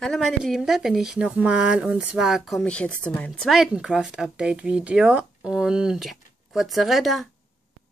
Hallo meine Lieben, da bin ich nochmal. Und zwar komme ich jetzt zu meinem zweiten Craft Update Video und ja, kurze Rede,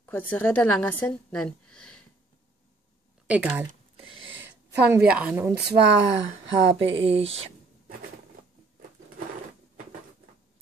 kurze Rede, langer Sinn, nein, egal. Fangen wir an. Und zwar habe ich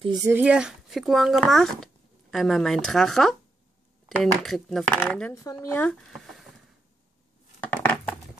diese vier Figuren gemacht. Einmal mein Drache, den kriegt eine Freundin von mir.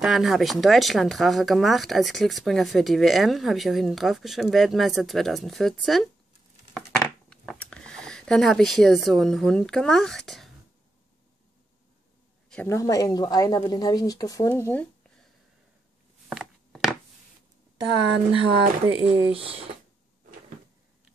Dann habe ich einen Deutschland-Drache gemacht als Glücksbringer für die WM. Habe ich auch hinten drauf geschrieben. Weltmeister 2014. Dann habe ich hier so einen Hund gemacht. Ich habe noch mal irgendwo einen, aber den habe ich nicht gefunden. Dann habe ich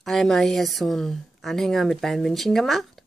einmal hier so einen Anhänger mit Bayern München gemacht.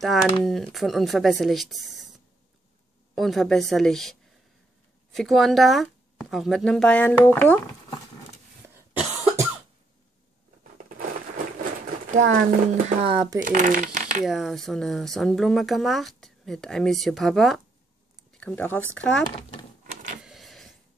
Dann von unverbesserlich unverbesserlich Figuren da, auch mit einem Bayern-Logo. Dann habe ich hier so eine Sonnenblume gemacht mit I Miss You Papa. Die kommt auch aufs Grab.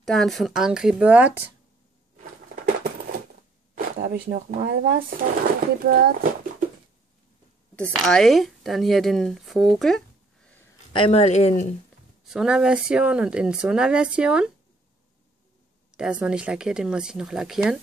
Dann von Angry Bird. Da habe ich noch mal was von Angry Bird. Das Ei, dann hier den Vogel. Einmal in so einer Version und in so einer Version. Der ist noch nicht lackiert, den muss ich noch lackieren.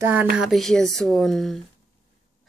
Dann habe ich hier so einen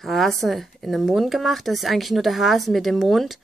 Hase in einem Mond gemacht. Das ist eigentlich nur der Hase mit dem Mond.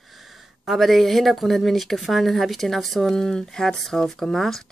Aber der Hintergrund hat mir nicht gefallen, dann habe ich den auf so ein Herz drauf gemacht.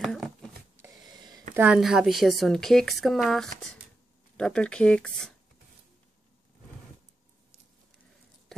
Ja. Dann habe ich hier so einen Keks gemacht. Doppelkeks.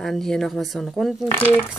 Dann hier nochmal so einen runden Keks.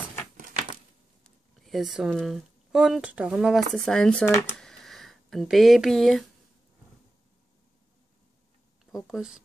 Hier so ein Hund, doch immer was das sein soll. Ein Baby. Fokus.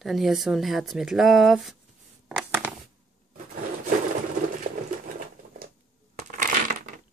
Dann hier so ein Herz mit Love.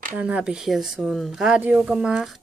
Dann habe ich hier so ein Radio gemacht.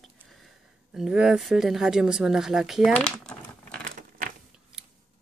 Ein Würfel. Den Radio muss man noch lackieren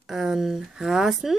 ein Hasen,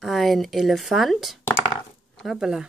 ein Elefant, hoppala.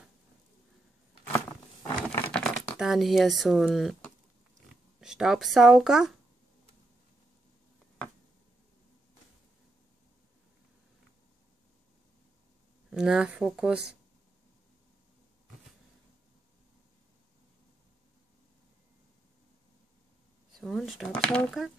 dann hier so ein Staubsauger, na Fokus, so ein Staubsauger.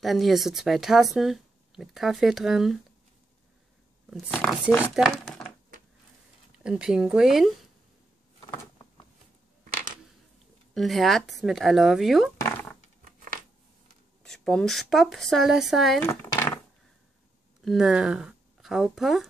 Dann hier so zwei Tassen mit Kaffee drin. Und Gesichter. Ein Pinguin. Ein Herz mit I love you. Spomspop soll es sein. Eine Raupe.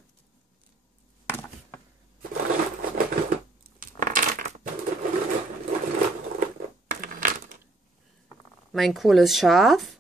Mein cooles Schaf.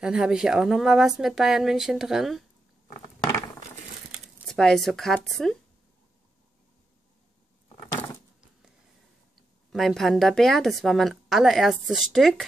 Dann habe ich hier auch noch mal was mit Bayern München drin. Zwei so Katzen. Mein Panda-Bär, das war mein allererstes Stück.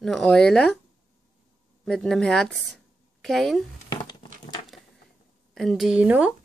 Eine Eule mit einem Herz Kane. Ein Dino.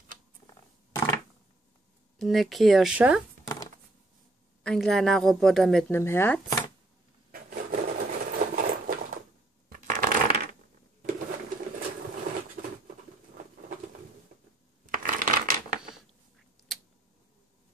Eine Kirsche. Ein kleiner Roboter mit einem Herz.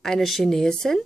Eine Chinesin.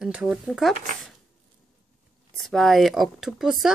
Ein Totenkopf. Zwei Oktopusse.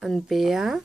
Ein Bär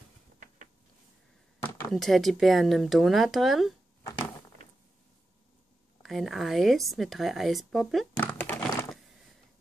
ein Teddybär in einem Donut drin, ein Eis mit drei Eisbobbeln,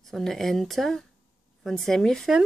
so eine Ente von Semifim,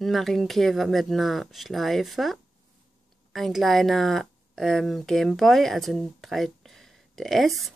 ein Marienkäfer mit einer Schleife, ein kleiner ähm, Gameboy, also ein 3DS,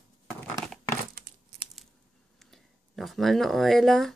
Nochmal eine Eule.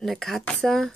Eine Katze.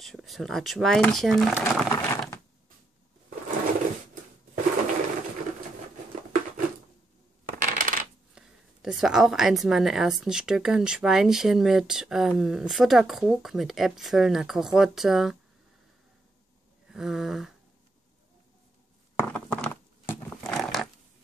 So eine Art Schweinchen. Das war auch eins meiner ersten Stücke. Ein Schweinchen mit ähm, Futterkrug, mit Äpfeln, einer Karotte. Äh,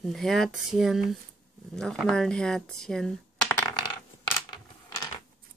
ein Herzchen. Nochmal ein Herzchen.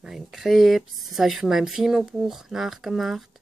Mein Krebs. Das habe ich von meinem Fimo-Buch nachgemacht.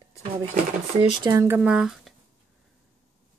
Dazu habe ich noch einen Seestern gemacht.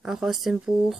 Auch aus dem Buch.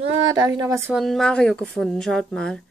Ah, da habe ich noch was von Mario gefunden. Schaut mal.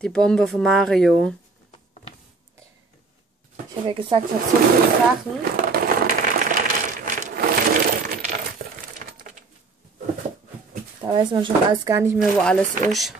Die Bombe von Mario. Ich habe ja gesagt, ich habe so viele Sachen. Da weiß man schon alles gar nicht mehr, wo alles ist.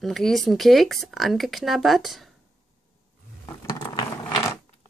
Ein Riesenkeks, angeknabbert.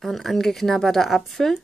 Ein angeknabberter Apfel.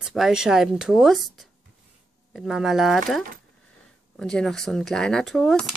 zwei Scheiben Toast mit Marmelade und hier noch so ein kleiner Toast.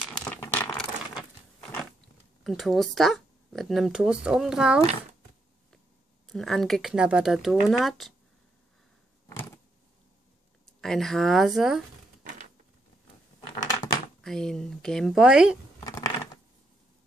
Ein Toaster mit einem Toast oben drauf. Ein angeknabberter Donut. Ein Hase. Ein Gameboy.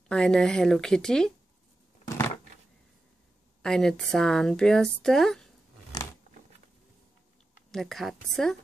Eine Hello Kitty. Eine Zahnbürste eine Katze,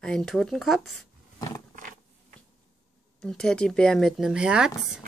ein Totenkopf, ein Teddybär mit einem Herz,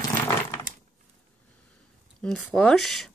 ein Frosch,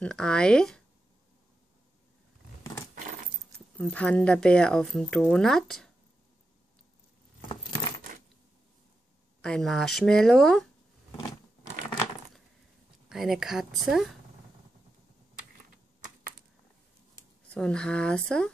ein Ei, ein Panda-Bär auf dem Donut, ein Marshmallow, eine Katze, So ein Hase.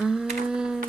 Ähm,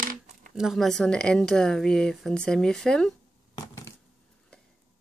Nochmal so eine Ente wie von Semifilm.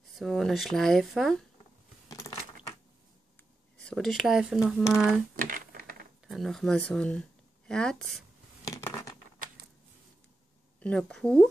So eine Schleife. So die Schleife nochmal. Dann nochmal so ein Herz. Eine Kuh.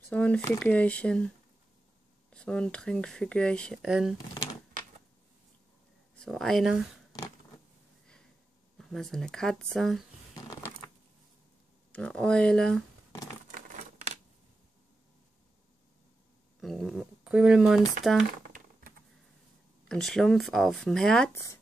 So ein Figürchen so ein Trinkfigürchen. So eine. Nochmal so eine Katze. Eine Eule. Ein Krümelmonster. Ein Schlumpf auf dem Herz.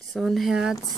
So ein Herz.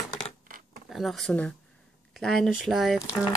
Dann noch so eine kleine Schleife.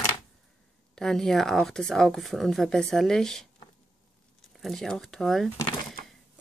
Dann hier auch das Auge von Unverbesserlich. Fand ich auch toll.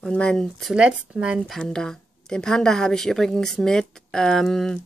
Und mein zuletzt mein Panda. Den Panda habe ich übrigens mit ähm,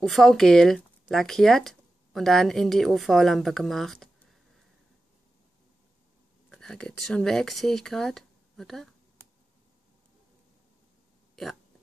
UV-Gel lackiert und dann in die UV-Lampe gemacht. Da geht es schon weg, sehe ich gerade, oder?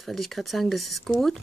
Wollte ich gerade sagen, das ist gut.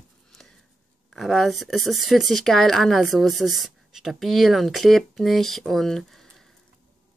Aber es, es, es fühlt sich geil an, also es ist stabil und klebt nicht und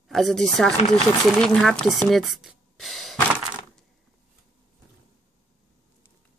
also die Sachen, die ich jetzt hier liegen habe, die sind jetzt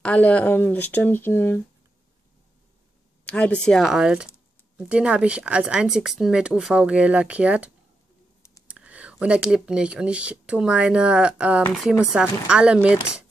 alle ähm, bestimmten halbes Jahr alt. Und den habe ich als einzigsten mit UVG lackiert. Und er klebt nicht. Und ich tue meine ähm, Fimo-Sachen alle mit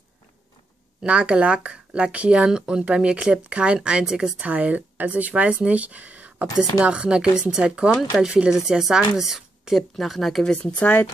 Nagellack lackieren. Und bei mir klebt kein einziges Teil. Also ich weiß nicht, ob das nach einer gewissen Zeit kommt, weil viele das ja sagen, das klebt nach einer gewissen Zeit,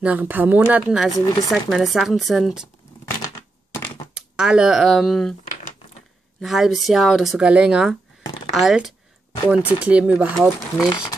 nach ein paar Monaten. Also wie gesagt, meine Sachen sind alle ähm, ein halbes Jahr oder sogar länger alt und sie kleben überhaupt nicht.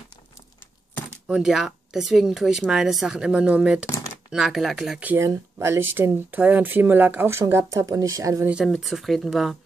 Und ja, deswegen tue ich meine Sachen immer nur mit Nagellack lackieren, weil ich den teuren Fimo-Lack auch schon gehabt habe und ich einfach nicht damit zufrieden war.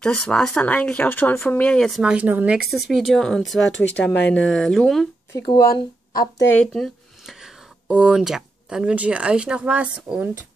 das war's dann eigentlich auch schon von mir. Jetzt mache ich noch ein nächstes Video und zwar tue ich da meine Loom-Figuren updaten. Und ja, dann wünsche ich euch noch was und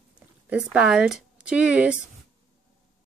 bis bald. Tschüss.